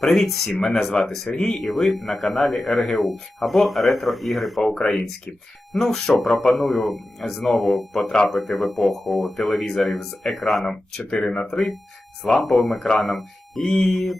Привіт всім! Мене звати Сергій і ви на каналі РГУ або Ретро Ігри по-українськи. Ну що, пропоную знову потрапити в епоху телевізорів з екраном 4 на 3 з ламповим екраном і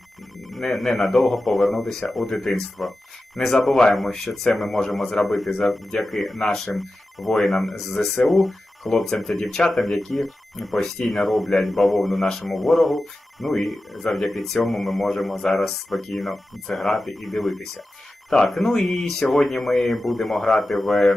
не- ненадовго повернутися у дитинство. Не забуваємо, що це ми можемо зробити завдяки нашим воїнам з ЗСУ, хлопцям та дівчатам, які постійно роблять бавовну нашому ворогу. Ну і завдяки цьому ми можемо зараз спокійно це грати і дивитися. Так, ну і сьогодні ми будемо грати в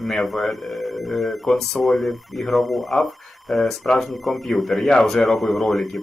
не в е, консолі ігрову, а в е, справжній комп'ютер. Я вже робив ролики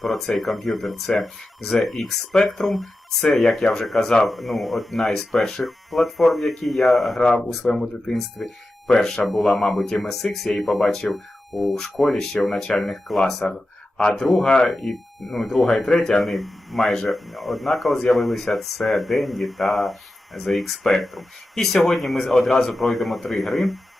про цей комп'ютер. Це ZX Spectrum. Це, як я вже казав, ну, одна із перших платформ, які я грав у своєму дитинстві. Перша була, мабуть, MSX, я її побачив у школі ще в начальних класах. А друга і, ну, друга і третя, вони майже однаково з'явилися. Це Dendy та ZX Spectrum. І сьогодні ми одразу пройдемо три гри.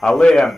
Але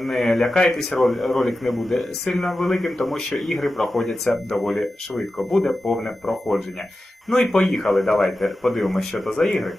не лякайтесь, ролик не буде сильно великим, тому що ігри проходяться доволі швидко. Буде повне проходження. Ну і поїхали, давайте подивимося, що то за ігри.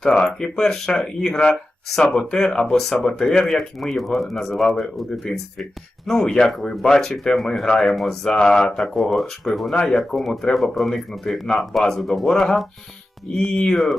Так, і перша ігра Саботер або Саботер, як ми його називали у дитинстві. Ну, як ви бачите, ми граємо за такого шпигуна, якому треба проникнути на базу до ворога. І е,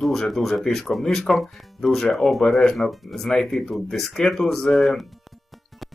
дуже-дуже тишком-нишком, дуже обережно знайти тут дискету з е,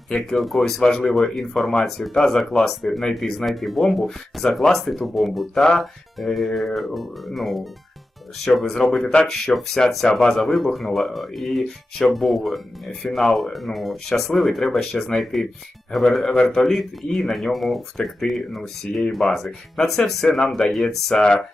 якоюсь важливою інформацією та закласти, знайти, знайти бомбу, закласти ту бомбу та е, ну, щоб зробити так, щоб вся ця база вибухнула, і щоб був фінал ну, щасливий, треба ще знайти вер- вертоліт і на ньому втекти ну, з цієї бази. На це все нам дається е,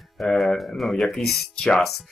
ну, якийсь час.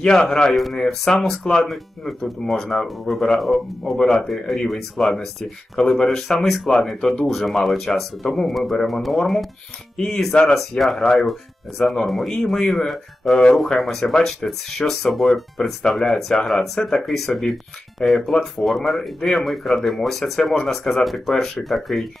Я граю не в саму складну, ну тут можна вибира, обирати рівень складності. Коли береш самий складний, то дуже мало часу. Тому ми беремо норму. І зараз я граю за норму. І ми е, е, рухаємося, бачите, що з собою представляє ця гра. Це такий собі е, платформер, де ми крадемося. Це можна сказати, перший такий,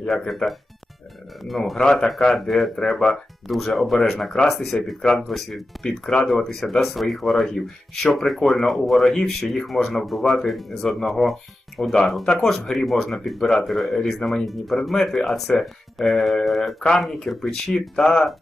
як це, е, ну, гра така, де треба дуже обережно крастися і підкрадуватися, підкрадуватися до своїх ворогів. Що прикольно у ворогів, що їх можна вбивати з одного удару. Також в грі можна підбирати різноманітні предмети, а це е, камні, кирпичі та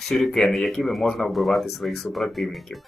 сюрікени, якими можна вбивати своїх супротивників.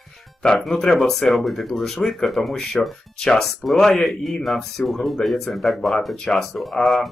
Так, ну треба все робити дуже швидко, тому що час спливає і на всю гру дається не так багато часу. А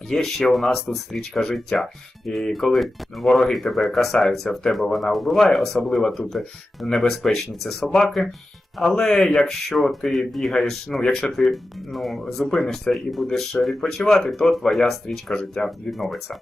є ще у нас тут стрічка життя. І коли вороги тебе касаються, в тебе вона вбиває, особливо тут небезпечні це собаки. Але якщо ти бігаєш, ну якщо ти ну, зупинишся і будеш відпочивати, то твоя стрічка життя відновиться.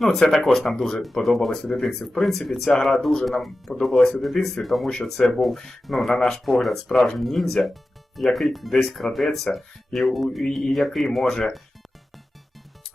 Ну, це також нам дуже подобалось у дитинстві. В принципі, ця гра дуже нам подобалась у дитинстві, тому що це був, ну, на наш погляд, справжній ніндзя, який десь крадеться, і, і, і який може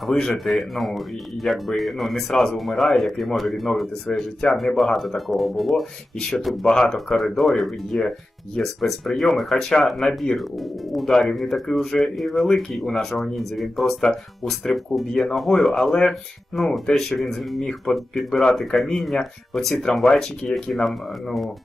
вижити, ну, якби ну, не сразу вмирає, який може відновити своє життя. Небагато такого було. І що тут багато коридорів, є, є спецприйоми. Хоча набір ударів не такий вже і великий у нашого ніндзя, він просто у стрибку б'є ногою, але ну, те, що він зміг по- підбирати каміння, оці трамвайчики, які нам е, ну,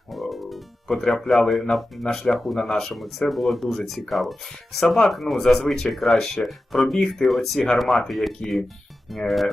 потрапляли на, на шляху на нашому, це було дуже цікаво. Собак, ну, зазвичай краще пробігти. Оці гармати, які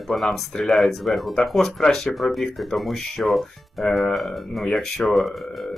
по нам стріляють зверху, також краще пробігти, тому що е, ну, якщо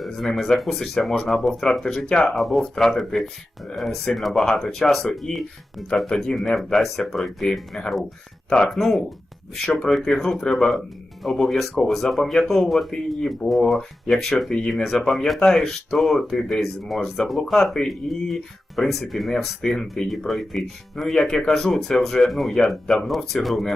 е, з ними закусишся, можна або втратити життя, або втратити е, сильно багато часу, і та, тоді не вдасться пройти гру. Так, ну, щоб пройти гру, треба обов'язково запам'ятовувати її, бо якщо ти її не запам'ятаєш, то ти десь зможеш заблукати і, в принципі, не встигнути її пройти. Ну, як я кажу, це вже ну я давно в цю гру не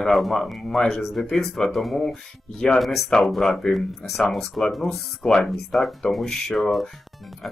грав, майже з дитинства, тому я не став брати саму складну складність, так, тому що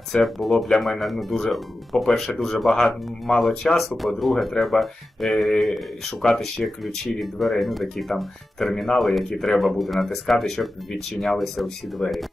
це було для мене ну дуже, по-перше, дуже багато мало часу. По-друге, треба е, шукати ще ключі від дверей. Ну такі там термінали, які треба буде натискати, щоб відчинялися усі двері.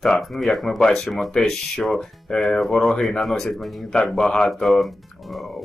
Так, ну як ми бачимо, те, що е, вороги наносять мені не так багато е,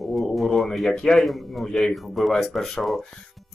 урону, як я їм. Ну, я їх вбиваю з першого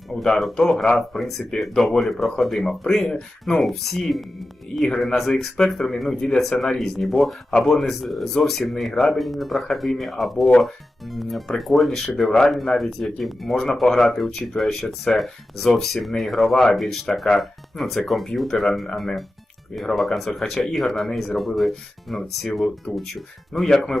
удару, то гра, в принципі, доволі проходима. При, ну, всі ігри на ZX Spectrum ну, діляться на різні, бо або не зовсім не грабельні, непроходимі, або м, прикольні, шедевральні навіть, які можна пограти, учитує, що це зовсім не ігрова, а більш така, ну, це комп'ютер, а не ігрова консоль. Хоча ігор на неї зробили ну, цілу тучу. Ну, як ми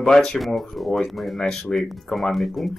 бачимо, ось ми знайшли командний пункт.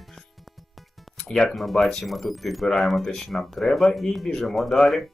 Як ми бачимо, тут підбираємо те, що нам треба, і біжимо далі.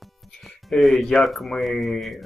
Е, Як ми е,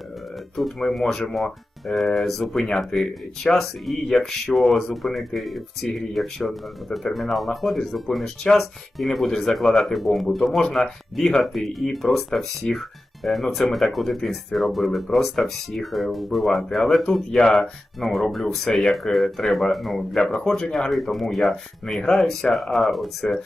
тут ми можемо е, зупиняти час, і якщо зупинити в цій грі, якщо на- на термінал знаходиш, зупиниш час і не будеш закладати бомбу, то можна бігати і просто всіх. Е, Ну, це ми так у дитинстві робили, просто всіх е, вбивати. Але тут я ну, роблю все як е, треба ну, для проходження гри, тому я не граюся, а оце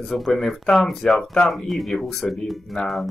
зупинив там, взяв там і бігу собі на,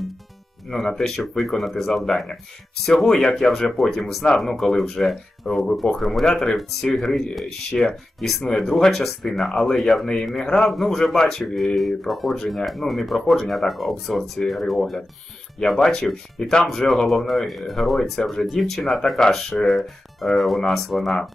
ну, на те, щоб виконати завдання. Всього, як я вже потім знав, ну коли вже в епоху емуляторів, цієї гри ще існує друга частина, але я в неї не грав, ну вже бачив і проходження, ну не проходження, а так обзор цієї гри огляд. Я бачив, і там вже головний герой це вже дівчина, така ж е, е, у нас вона,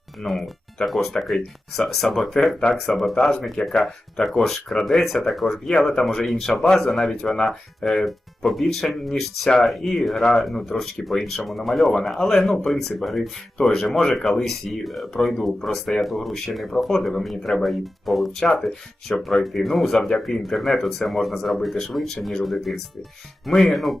ну, також такий саботер, так, саботажник, яка також крадеться, також б'є, але там уже інша база, навіть вона е, побільша, ніж ця, і гра ну, трошки по-іншому намальована. Але ну, принцип гри той же. Може, колись і е, пройду. Просто я ту гру ще не проходив, і мені треба її повивчати, щоб пройти. Ну, завдяки інтернету це можна зробити швидше, ніж у дитинстві. Ми ну,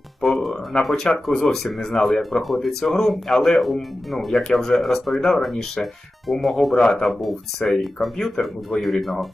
по, на початку зовсім не знали, як проходити цю гру, але ну, як я вже розповідав раніше, у мого брата був цей комп'ютер у двоюрідного.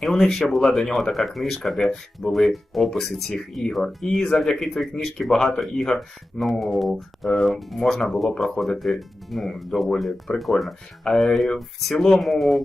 І у них ще була до нього така книжка, де були описи цих ігор. І завдяки тій книжці багато ігор ну, е, можна було проходити ну, доволі прикольно. Е, в цілому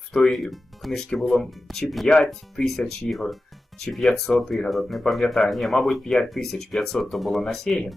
в той книжці було чи 5 тисяч ігор, чи 500 ігор, от не пам'ятаю. Ні, мабуть, 5500 то було на Сегі.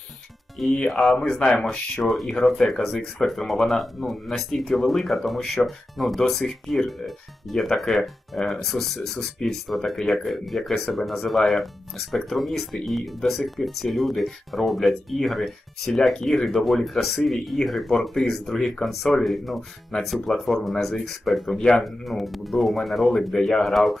І, а ми знаємо, що ігротека з X Spectrum, вона ну, настільки велика, тому що ну, до сих пір е, є таке е, сус- суспільство, таке, як, яке себе називає спектрумісти, і до сих пір ці люди роблять ігри, всілякі ігри, доволі красиві ігри, порти з других консолей ну, на цю платформу на ZX Spectrum. Я, ну, був у мене ролик, де я грав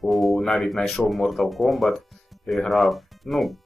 у навіть знайшов Mortal Kombat грав. Ну,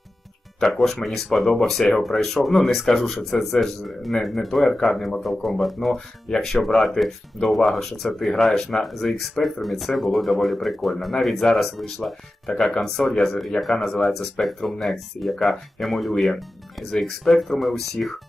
також мені сподобався, його пройшов. Ну, не скажу, що це, це ж не, не той аркадний Mortal Kombat, але якщо брати до уваги, що це ти граєш на ZX Spectrum, це було доволі прикольно. Навіть зараз вийшла така консоль, яка називається Spectrum Next, яка емулює ZX Spectrum усіх.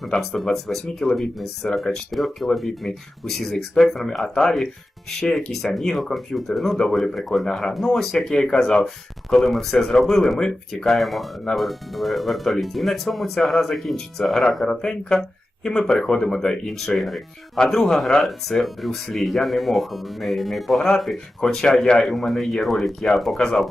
Ну там 128 кілобітний, 44 кілобітний, усі ZX Spectrum, Atari, ще якісь Amiga комп'ютери. Ну, доволі прикольна гра. Ну, ось як я і казав, коли ми все зробили, ми втікаємо на вер- вер- вертоліті. І на цьому ця гра закінчиться. Гра коротенька, і ми переходимо до іншої гри. А друга гра це Брюс Лі. Я не мог в неї не пограти, хоча я, у мене є ролик, я показав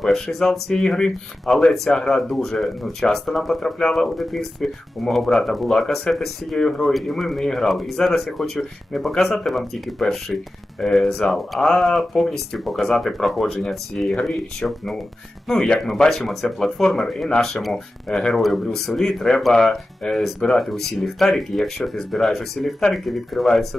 перший зал цієї гри, але ця гра дуже ну, часто нам потрапляла у дитинстві. У мого брата була касета з цією грою, і ми в неї грали. І зараз я хочу не показати вам тільки перший е, зал, а повністю показати проходження цієї гри, щоб, ну, ну як ми бачимо, це платформер, і нашому е, герою Брюсу Лі треба е, збирати усі ліхтарики. Якщо ти збираєш усі ліхтарики, відкриваються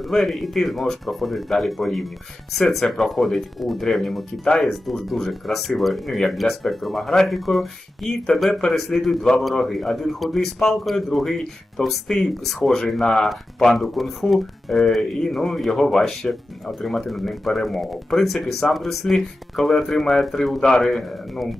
двері, і ти зможеш проходити далі по рівню. Все це проходить у древньому Китаї з дуже дуже красивою, ну як для спектрума графікою, і тебе переслідують два вороги. Один худий з палкою, другий товстий, схожий на панду кунг-фу, е, і ну його важче отримати над ним перемогу. В принципі, сам Брюс Лі, коли отримає три удари, е, ну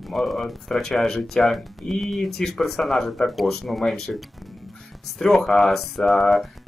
втрачає життя. І ці ж персонажі також, ну менше з трьох, а з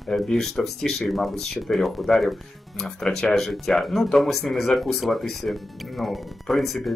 е, більш товстіший, мабуть, з чотирьох ударів втрачає життя. Ну тому з ними закусуватися, ну, в принципі.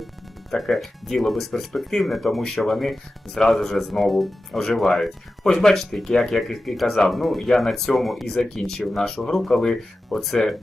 Таке діло безперспективне, тому що вони зразу ж знову оживають. Ось бачите, як я і казав, ну я на цьому і закінчив нашу гру, коли оце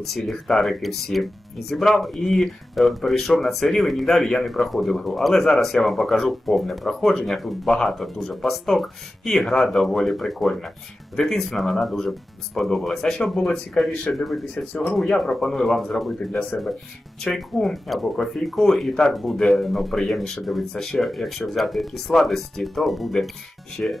ці ліхтарики всі зібрав і е, перейшов на цей рівень, і далі я не проходив гру. Але зараз я вам покажу повне проходження. Тут багато дуже пасток, і гра доволі прикольна. В дитинстві нам вона дуже сподобалась. А щоб було цікавіше дивитися цю гру, я пропоную вам зробити для себе чайку або кофійку, і так буде ну, приємніше дивитися. Ще якщо взяти якісь сладості, то буде ще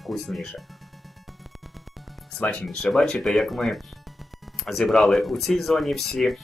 вкусніше. Смачніше. Бачите, як ми зібрали у цій зоні всі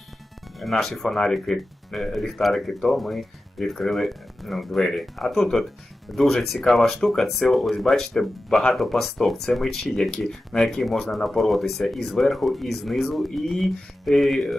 наші фонарики, е, ліхтарики, то ми відкрили ну, двері. А тут от дуже цікава штука, це ось бачите багато пасток. Це мечі, які, на які можна напоротися і зверху, і знизу, і. і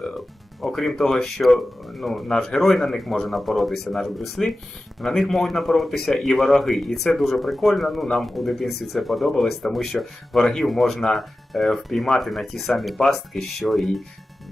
Окрім того, що ну, наш герой на них може напоротися, наш Брюслі, на них можуть напоротися і вороги. І це дуже прикольно. Ну, Нам у дитинстві це подобалось, тому що ворогів можна е, впіймати на ті самі пастки, що і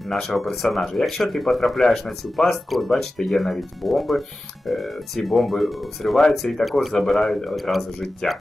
нашого персонажа. Якщо ти потрапляєш на цю пастку, бачите, є навіть бомби. Е, ці бомби взриваються і також забирають одразу життя.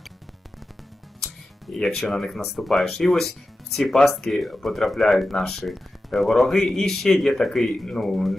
Якщо на них наступаєш. І ось в ці пастки потрапляють наші вороги. І ще є такий ну,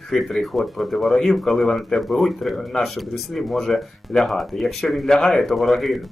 хитрий ход проти ворогів, коли вони тебе беруть, наш Брюслі може лягати. Якщо він лягає, то вороги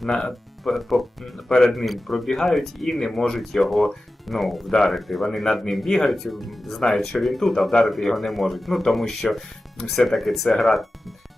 на, перед ним пробігають і не можуть його ну, вдарити. Вони над ним бігають, знають, що він тут, а вдарити його не можуть. Ну, Тому що все-таки це гра.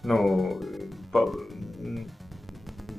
ну,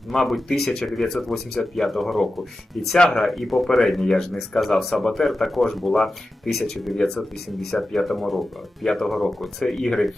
мабуть, 1985 року. І ця гра, і попередня, я ж не сказав, Саботер також була 1985 року. Це ігри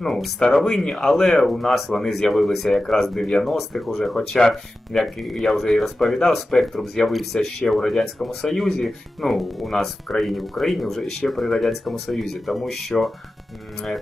ну, старовинні, але у нас вони з'явилися якраз в 90-х уже. Хоча, як я вже і розповідав, спектрум з'явився ще у Радянському Союзі. Ну, у нас в країні в Україні вже ще при Радянському Союзі, тому що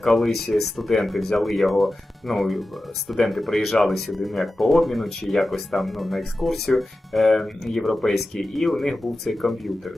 колись студенти взяли його, ну, студенти приїжджали сюди ну, як по обміну, чи якось там ну, на екскурсію е, європейські, і у них був цей комп'ютер.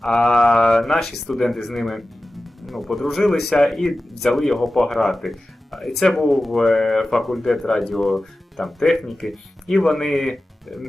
А наші студенти з ними ну, подружилися і взяли його пограти. І Це був е, факультет радіотехніки, і вони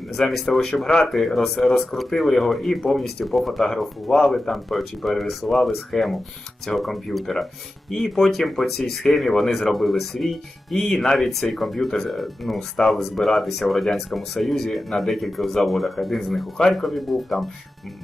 замість того, щоб грати, роз, розкрутили його і повністю пофотографували там чи перерисували схему цього комп'ютера. І потім по цій схемі вони зробили свій, і навіть цей комп'ютер е, ну, став збиратися у Радянському Союзі на декількох заводах. Один з них у Харкові був, там,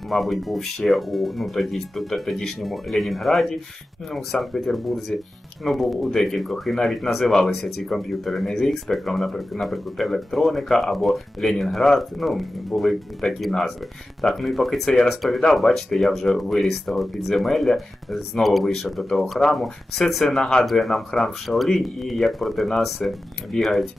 мабуть, був ще у ну, тоді, тодішньому Ленінграді, ну, у Санкт-Петербурзі. Ну, був у декількох. І навіть називалися ці комп'ютери не ZX Spectrum, наприклад, електроніка або Ленінград. Ну, були такі назви. Так, ну і поки це я розповідав, бачите, я вже виліз з того підземелля, знову вийшов до того храму. Все це нагадує нам храм в Шаолінь і як проти нас е, бігають,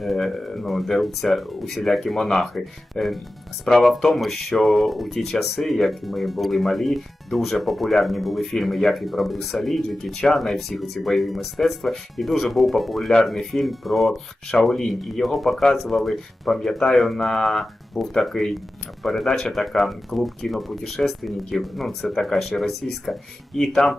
е, ну, деруться усілякі монахи. Е, справа в тому, що у ті часи, як ми були малі, дуже популярні були фільми, як і про Брюса Лі, Джекі Чана і всіх ці бойові мистецтва. І дуже був популярний фільм про Шаолінь. І його показували, пам'ятаю, на був такий передача, така клуб кінопутешественників, ну це така ще російська. І там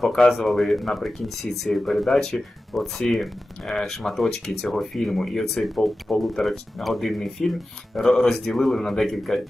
показували наприкінці цієї передачі оці е, шматочки цього фільму. І оцей полуторагодинний фільм розділили на декілька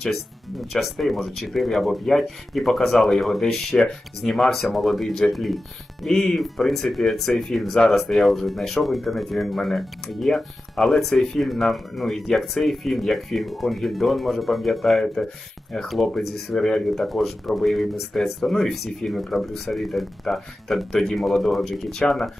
ну, частей, може 4 або 5, і показали його, де ще знімався молодий Джет Лі. І, в принципі, цей фільм зараз я вже знайшов в інтернеті, він в мене є. Але цей фільм нам, ну як цей фільм, як фільм Хонгільдон, може пам'ятаєте, е, хлопець зі свирелью, також про бойові мистецтво. Ну і всі фільми про Брюса Лі та, та, та тоді молодого Джекі Чана.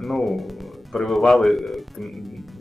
Ну, прививали е,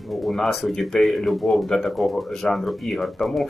Ну, у нас у дітей любов до такого жанру ігор. Тому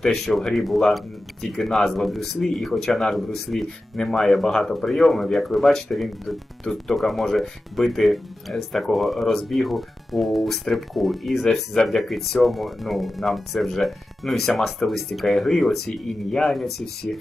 те, що в грі була тільки назва Брюслі, і хоча наш Брюслі не має багато прийомів, як ви бачите, він тут тільки може бити з такого розбігу у стрибку. І завдяки цьому ну, нам це вже ну і сама стилистика ігри, оці ім'я, ці всі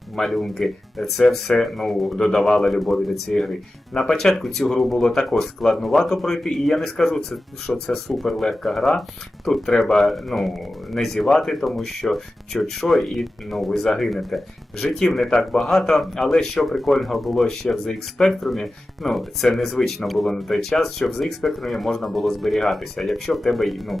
малюнки. Це все ну, додавало любові до цієї гри. На початку цю гру було також складнувато пройти, і я не скажу, що це супер легка гра. Тут треба ну, не зівати, тому що чуть що і ну, ви загинете. Життів не так багато, але що прикольного було ще в ZX Spectrum, ну, це незвично було на той час, що в ZX Spectrum можна було зберігатися, якщо в тебе ну,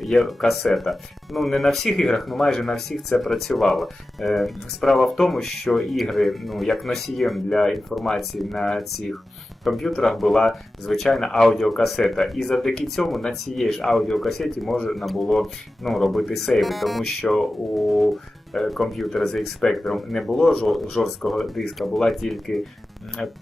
є касета. Ну, не на всіх іграх, ну майже на всіх це працювало. Е, Справа в тому, що що ігри, ну як носієм для інформації на цих комп'ютерах була звичайна аудіокасета. І завдяки цьому на цієї ж аудіокасеті можна було ну, робити сейви, тому що у е, комп'ютера ZX Spectrum не було жорсткого диска, була тільки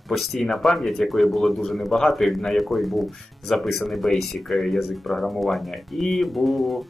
постійна пам'ять, якої було дуже небагато, на якої був записаний Basic е, язик програмування. І був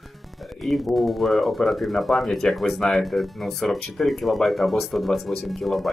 і був е, оперативна пам'ять, як ви знаєте, ну 44 кБ або 128 кБ.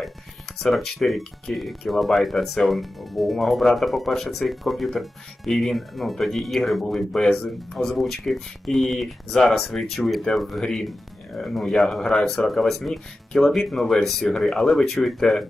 44 кі- кілобайта це був у мого брата, по-перше, цей комп'ютер. І він, ну тоді ігри були без озвучки. І зараз ви чуєте в грі, е, ну я граю в 48 кілобітну версію гри, але ви чуєте.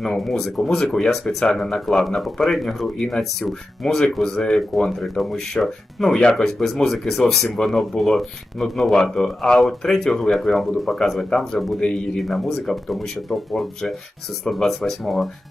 Ну, музику. Музику я спеціально наклав на попередню гру і на цю музику з контри, тому що ну якось без музики зовсім воно було нуднувато. А от третю гру, яку я вам буду показувати, там вже буде її рідна музика, тому що то порт вже з 128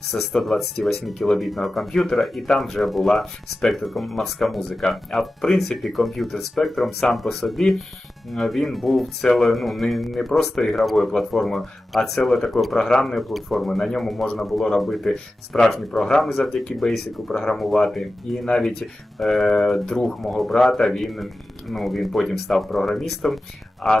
з 128 кілобітного комп'ютера, і там вже була спектрумовська музика. А в принципі, комп'ютер Spectrum сам по собі він був ціле, ну не, не просто ігровою платформою, а ціле такою програмною платформою. На ньому можна було робити справжні програми завдяки Basic програмувати. І навіть е, друг мого брата, він, ну, він потім став програмістом. А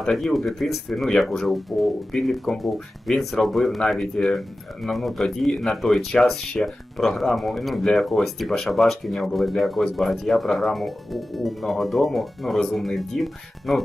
тоді у дитинстві, ну як уже у, у підлітком був, він зробив навіть е, ну, ну тоді на той час ще програму ну, для якогось типа шабашки, в нього були для якогось багатія програму у- умного дому, ну розумний дім. Ну,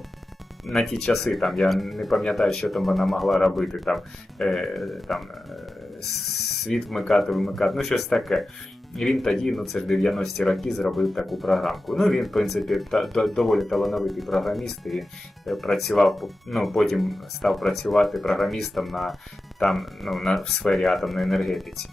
на ті часи там я не пам'ятаю, що там вона могла робити, там, е, там е, світ вмикати, вимикати, ну щось таке. І він тоді, ну це ж 90-ті роки, зробив таку програмку. Ну він, в принципі, та, до- доволі талановитий програміст і е, працював, ну потім став працювати програмістом на там, ну, на в сфері атомної енергетиці.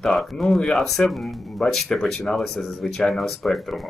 Так, ну а все, бачите, починалося з звичайного спектруму.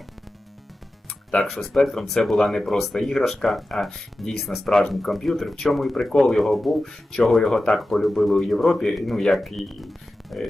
Так що Spectrum це була не просто іграшка, а дійсно справжній комп'ютер. В чому і прикол його був, чого його так полюбили в Європі. Ну як і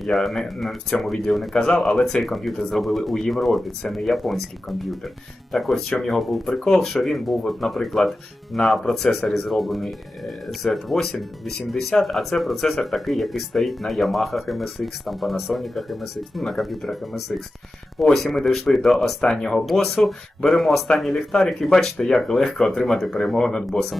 я не, не в цьому відео не казав, але цей комп'ютер зробили у Європі, це не японський комп'ютер. Так ось в чому його був прикол, що він був, от, наприклад, на процесорі зроблений е, Z880, а це процесор такий, який стоїть на Yamaha MSX, там Panasonic MSX, ну на комп'ютерах MSX. Ось і ми дійшли до останнього босу. Беремо останній ліхтарик і бачите, як легко отримати перемогу над босом.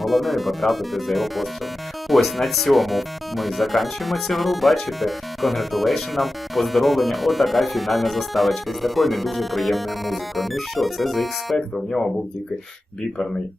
Головне не потрапити за його пострілом. Ось на цьому ми закінчуємо цю гру. Бачите, congratulation нам поздоровлення. Отака фінальна заставочка з такою не дуже приємною музикою. Ну що, це за X-Spectrum, в нього був тільки біперний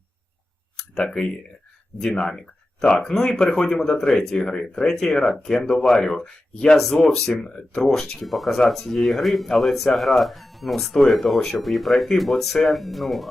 такий е, динамік. Так, ну і переходимо до третьої гри. Третя гра Kendo Warrior. Я зовсім трошечки показав цієї гри, але ця гра ну, стоїть того, щоб її пройти, бо це ну,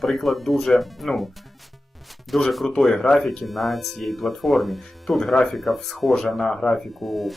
приклад дуже, ну, дуже крутої графіки на цій платформі. Тут графіка схожа на графіку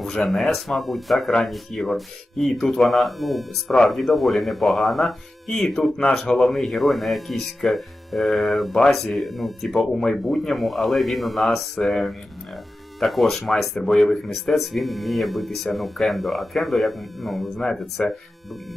вже NES, мабуть, так, ранніх ігор. І тут вона ну, справді доволі непогана. І тут наш головний герой на якійсь е, базі, ну, типу, у майбутньому, але він у нас е, також майстер бойових мистецтв, він вміє битися ну, кендо. А кендо, як ну, знаєте, це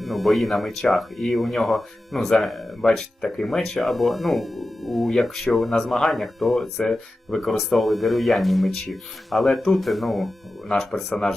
ну, бої на мечах. І у нього, ну, за, бачите, такий меч, або ну, у, якщо на змаганнях, то це використовували дерев'яні мечі. Але тут ну, наш персонаж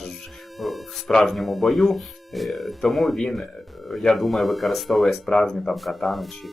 в справжньому бою, е, тому він, е, я думаю, використовує справжню там катану. Чи...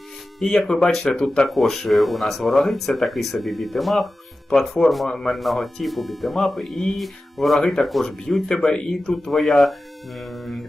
І як ви бачите, тут також е, у нас вороги, це такий собі бітемап, платформенного типу бітемап, і вороги також б'ють тебе, і тут твоя.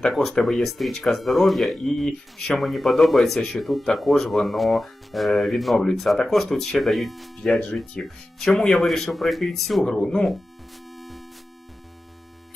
Також тебе є стрічка здоров'я, і що мені подобається, що тут також воно е, відновлюється. А також тут ще дають 5 життів. Чому я вирішив пройти цю гру? Ну,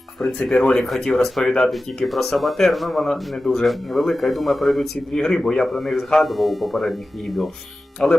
в принципі, ролик хотів розповідати тільки про Сабатер, але вона не дуже велика. Я думаю, пройду ці дві гри, бо я про них згадував у попередніх відео. Але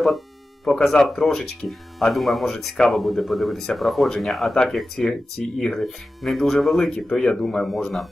показав трошечки, а думаю, може цікаво буде подивитися проходження. А так як ці, ці ігри не дуже великі, то я думаю, можна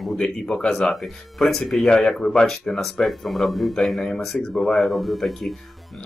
буде і показати. В принципі, я, як ви бачите, на Spectrum роблю, та й на MSX буває, роблю такі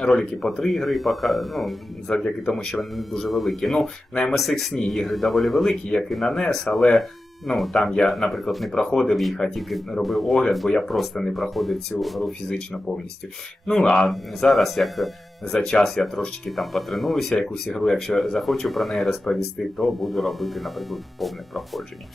ролики по три ігри, пока, ну, завдяки тому, що вони не дуже великі. Ну, на MSX ні, ігри доволі великі, як і на NES, але ну, там я, наприклад, не проходив їх, а тільки робив огляд, бо я просто не проходив цю гру фізично повністю. Ну, а зараз, як за час я трошечки там потренуюся якусь ігру, якщо захочу про неї розповісти, то буду робити, наприклад, повне проходження.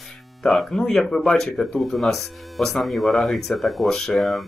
Так, ну як ви бачите, тут у нас основні вороги це також е,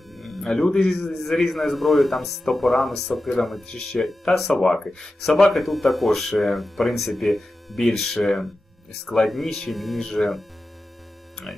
люди з, різною зброєю, там з топорами, з сокирами чи ще, та собаки. Собаки тут також, е, в принципі, більш е, складніші, ніж.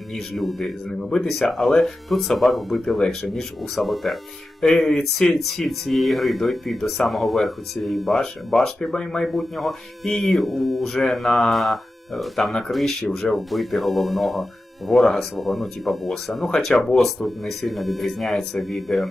Ніж люди з ними битися, але тут собак вбити легше, ніж у саботер. Е, Ці, ціль цієї гри дойти до самого верху цієї баш, башти майбутнього, і вже на, е, там на криші вже вбити головного ворога свого, ну, типа боса. Ну, хоча бос тут не сильно відрізняється від е,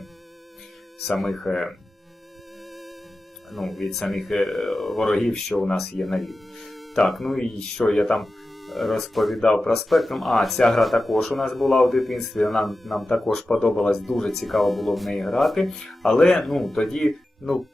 самих, ну, від самих ворогів, що у нас є на рівні. Так, ну і що я там розповідав про спектрум. А, ця гра також у нас була у дитинстві. Нам, нам також подобалось, дуже цікаво було в неї грати. Але ну, тоді, ну,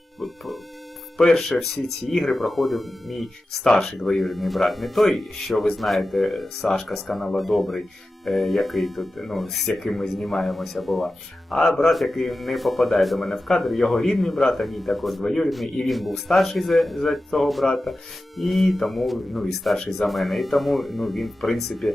вперше всі ці ігри проходив мій старший двоюрідний брат. Не той, що ви знаєте, Сашка з канала Добрий, який тут, ну, з яким ми знімаємося була. А брат, який не попадає до мене в кадр, його рідний брат, а мій також двоюрідний, і він був старший за, за цього брата, і тому, ну і старший за мене. І тому ну, він, в принципі,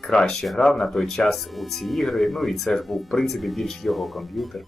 краще грав на той час у ці ігри. Ну і це ж був, в принципі, більш його комп'ютер.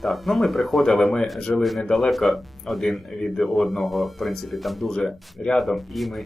Так, ну ми приходили, ми жили недалеко один від одного, в принципі, там дуже рядом, і ми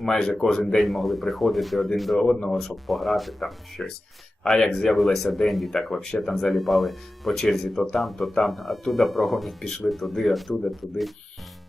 майже кожен день могли приходити один до одного, щоб пограти там щось. А як з'явилася Денді, так взагалі там заліпали по черзі то там, то там, оттуда прогонять пішли туди, оттуда, туди.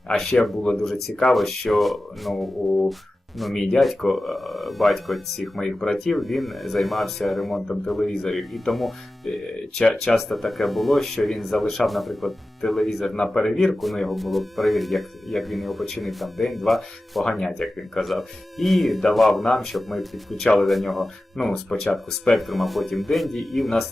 А ще було дуже цікаво, що ну, у, ну, мій дядько, е, батько цих моїх братів, він займався ремонтом телевізорів. І тому е, ча- часто таке було, що він залишав, наприклад, телевізор на перевірку, ну його було перевірити, як, як він його починив там день-два, поганять, як він казав. І давав нам, щоб ми підключали до нього ну, спочатку спектрум, а потім Денді, і в нас,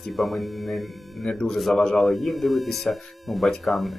типа, ми не, не дуже заважали їм дивитися, ну, батькам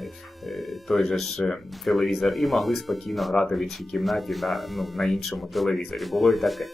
той же ж е, телевізор, і могли спокійно грати в іншій кімнаті на, ну, на іншому телевізорі. Було і таке.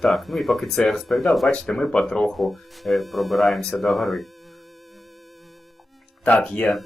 Так, ну і поки це я розповідав, бачите, ми потроху е, пробираємося до гори. Так, є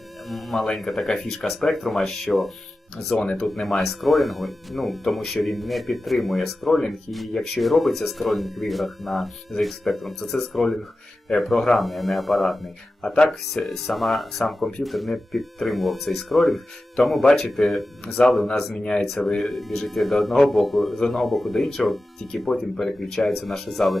маленька така фішка спектрума, що зони тут немає скролінгу, ну тому що він не підтримує скролінг, і якщо і робиться скролінг в іграх на ZX Spectrum, то це скролінг е, програмний, а не апаратний. А так сама, сам комп'ютер не підтримував цей скролінг. Тому бачите, зали у нас зміняються, ви біжите до одного боку, з одного боку до іншого, тільки потім переключаються наші зали.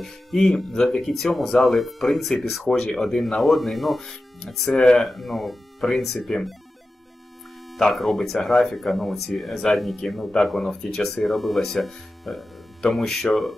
І завдяки цьому зали, в принципі, схожі один на один. Ну, це, ну, в принципі. Так робиться графіка, ну ці задніки, ну так воно в ті часи робилося, е, тому що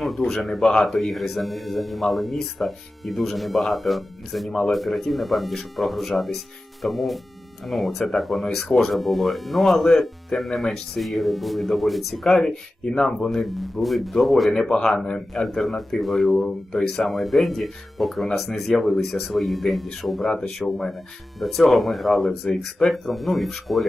ну, дуже небагато ігри займали міста і дуже небагато займало оперативної пам'яті, щоб прогружатись. Тому ну, це так воно і схоже було. Ну але тим не менш ці ігри були доволі цікаві, і нам вони були доволі непоганою альтернативою тої самої Денді, поки у нас не з'явилися свої Денді, що у брата, що у мене. До цього ми грали в ZX Spectrum, ну і в школі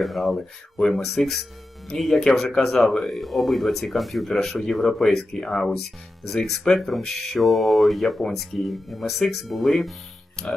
грали у MSX. І як я вже казав, обидва ці комп'ютери, що європейський, а ось ZX Spectrum, що японський MSX, були е,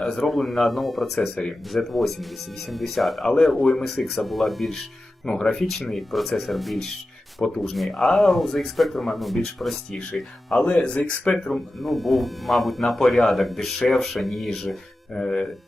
зроблені на одному процесорі Z80, 80. Але у MSX була більш ну, графічний процесор більш потужний, а у ZX Spectrum ну, більш простіший. Але ZX Spectrum ну, був, мабуть, на порядок дешевше, ніж е,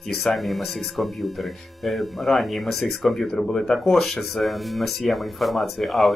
ті самі MSX комп'ютери. Е, ранні MSX комп'ютери були також з носіями інформації ау,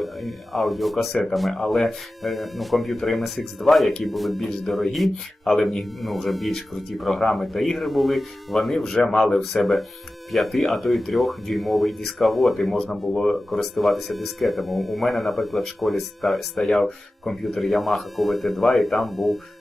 аудіокасетами, але е, ну, комп'ютери MSX 2, які були більш дорогі, але в них ну, вже більш круті програми та ігри були, вони вже мали в себе 5, а то й 3 дюймовий дисковод, і можна було користуватися дискетами. У мене, наприклад, в школі стояв комп'ютер Yamaha QVT2, і там був е,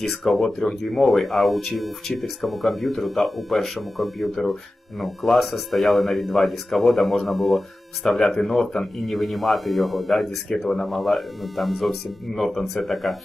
дисковод 3-дюймовий, а у вчительському комп'ютеру та у першому комп'ютеру ну, класу стояли навіть два дисковода, можна було вставляти Нортон і не винімати його. Да? Дискет вона мала, ну там зовсім Нортон це така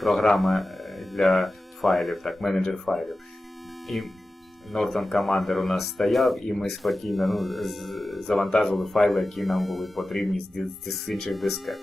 програма е, для файлів, так, менеджер файлів. І Norton Commander у нас стояв, і ми спокійно ну, завантажили файли, які нам були потрібні з, ді- з інших дискет.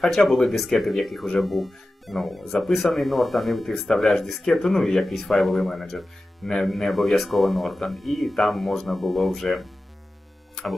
Хоча були дискети, в яких вже був ну, записаний Norton, і ти вставляєш дискету, ну і якийсь файловий менеджер, не, не обов'язково Norton, і там можна було вже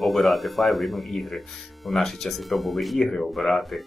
обирати файли, ну, ігри. У наші часи то були ігри, обирати.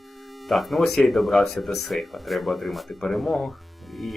Так, ну ось я і добрався до сейфа. Треба отримати перемогу. І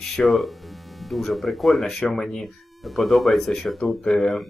що дуже прикольно, що мені подобається, що тут е,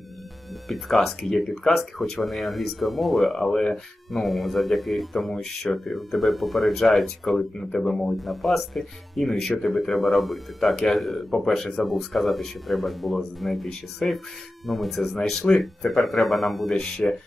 підказки є підказки, хоч вони англійською мовою, але ну, завдяки тому, що ти, тебе попереджають, коли на тебе можуть напасти, і ну і що тобі треба робити. Так, я, по-перше, забув сказати, що треба було знайти ще сейф. Ну, ми це знайшли. Тепер треба нам буде ще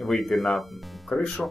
вийти на кришу.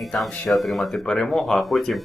І там ще отримати перемогу, а потім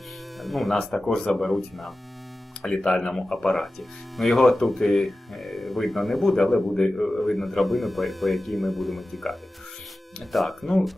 ну, нас також заберуть на літальному апараті. Ну, його тут і е, видно не буде, але буде е, видно драбину, по, по якій ми будемо тікати. Так, ну,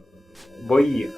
бої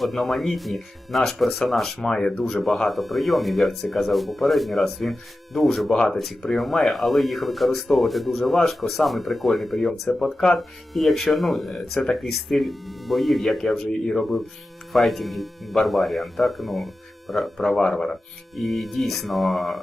одноманітні. Наш персонаж має дуже багато прийомів, я це казав попередній раз. Він дуже багато цих прийомів має, але їх використовувати дуже важко. Самий прикольний прийом це подкат. І якщо ну, це такий стиль боїв, як я вже і робив Fighting і Barbarian, так, ну, про, варвара. І дійсно,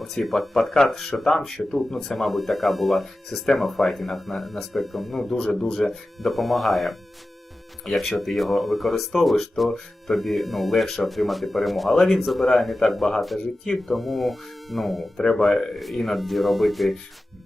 оцей под- подкат, що там, що тут, ну це, мабуть, така була система в файтингах на, на спектрум, ну дуже-дуже допомагає. Якщо ти його використовуєш, то тобі ну, легше отримати перемогу. Але він забирає не так багато життів, тому ну, треба іноді робити е,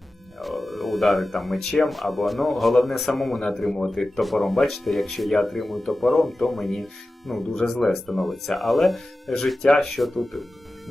удари там мечем, або ну, головне самому не отримувати топором. Бачите, якщо я отримую топором, то мені ну, дуже зле становиться. Але життя, що тут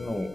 ну,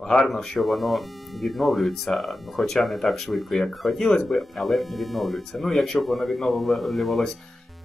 гарно, що воно відновлюється, ну, хоча не так швидко, як хотілося би, але відновлюється. Ну, якщо б воно відновлювалось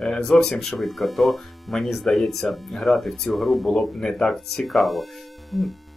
е, зовсім швидко, то мені здається, грати в цю гру було б не так цікаво.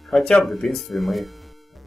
Хоча в дитинстві ми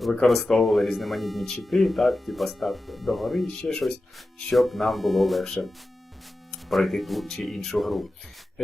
використовували різноманітні чіпи, так, типа став догори і ще щось, щоб нам було легше пройти ту чи іншу гру.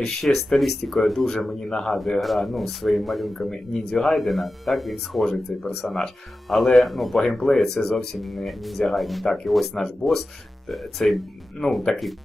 Ще стилістикою дуже мені нагадує гра ну, своїми малюнками Ніндзю Гайдена, так він схожий цей персонаж. Але ну, по геймплею це зовсім не Ніндзя Гайден. Так, і ось наш бос, е, цей ну, такий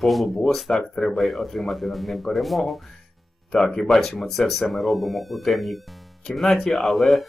полубос, так, треба отримати над ним перемогу. Так, і бачимо, це все ми робимо у темній кімнаті, але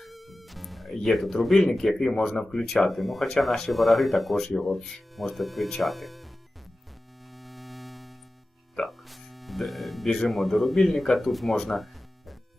є тут рубільник, який можна включати. Ну, хоча наші вороги також його можуть включати. Так, біжимо до рубільника. Тут можна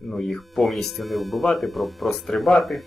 ну, їх повністю не вбивати, про- прострибати.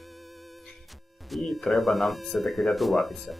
І треба нам все-таки рятуватися.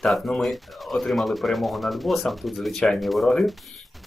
Так, ну ми отримали перемогу над босом, тут звичайні вороги.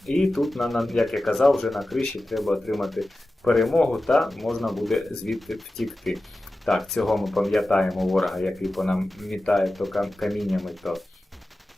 І тут, як я казав, вже на криші треба отримати перемогу та можна буде звідти втікти. Так, цього ми пам'ятаємо ворога, який по нам мітає то каміннями, то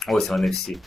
ось вони всі.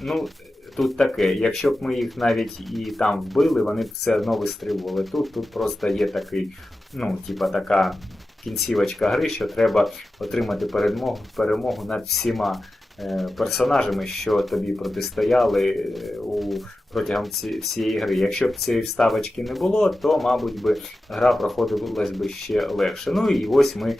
Ну, тут таке, якщо б ми їх навіть і там вбили, вони б все одно вистрибували. Тут, тут просто є такий, ну, типа така кінцівочка гри, що треба отримати перемогу, перемогу над всіма е, персонажами, що тобі протистояли е, у, протягом ці, всієї гри. Якщо б цієї вставочки не було, то, мабуть, би гра проходилась би ще легше. Ну і ось ми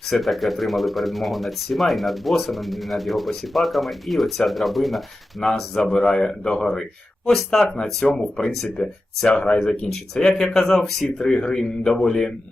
все-таки отримали перемогу над всіма, і над босом, і над його посіпаками, і оця драбина нас забирає до гори. Ось так на цьому, в принципі, ця гра і закінчиться. Як я казав, всі три гри доволі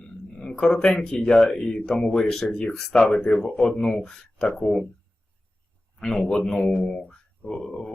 коротенькі, я і тому вирішив їх вставити в одну таку, ну, в одну.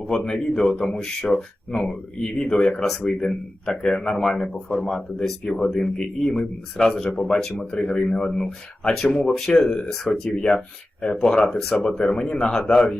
В одне відео, тому що ну, і відео якраз вийде таке нормальне по формату, десь півгодинки, і ми зразу же побачимо три гри, не одну. А чому взагалі схотів я е, пограти в Саботер? Мені нагадав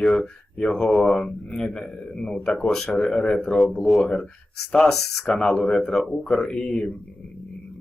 його е, ну, також ретро-блогер Стас з каналу Ретро Укр, і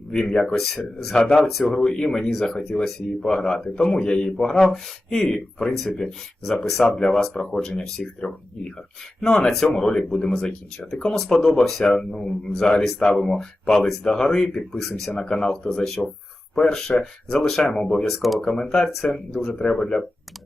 він якось згадав цю гру, і мені захотілося її пограти. Тому я її пограв і, в принципі, записав для вас проходження всіх трьох ігор. Ну а на цьому ролик будемо закінчувати. Кому сподобався, ну, взагалі ставимо палець до гори, підписуємося на канал, хто зайшов вперше. Залишаємо обов'язково коментар, це дуже треба для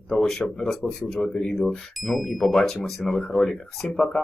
того, щоб розповсюджувати відео. Ну і побачимося в нових роликах. Всім пока!